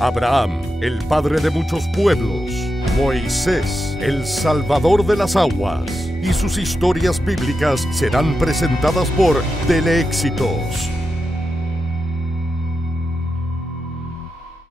Abraham, el padre de muchos pueblos. Moisés, el salvador de las aguas. Y sus historias bíblicas serán presentadas por Teleéxitos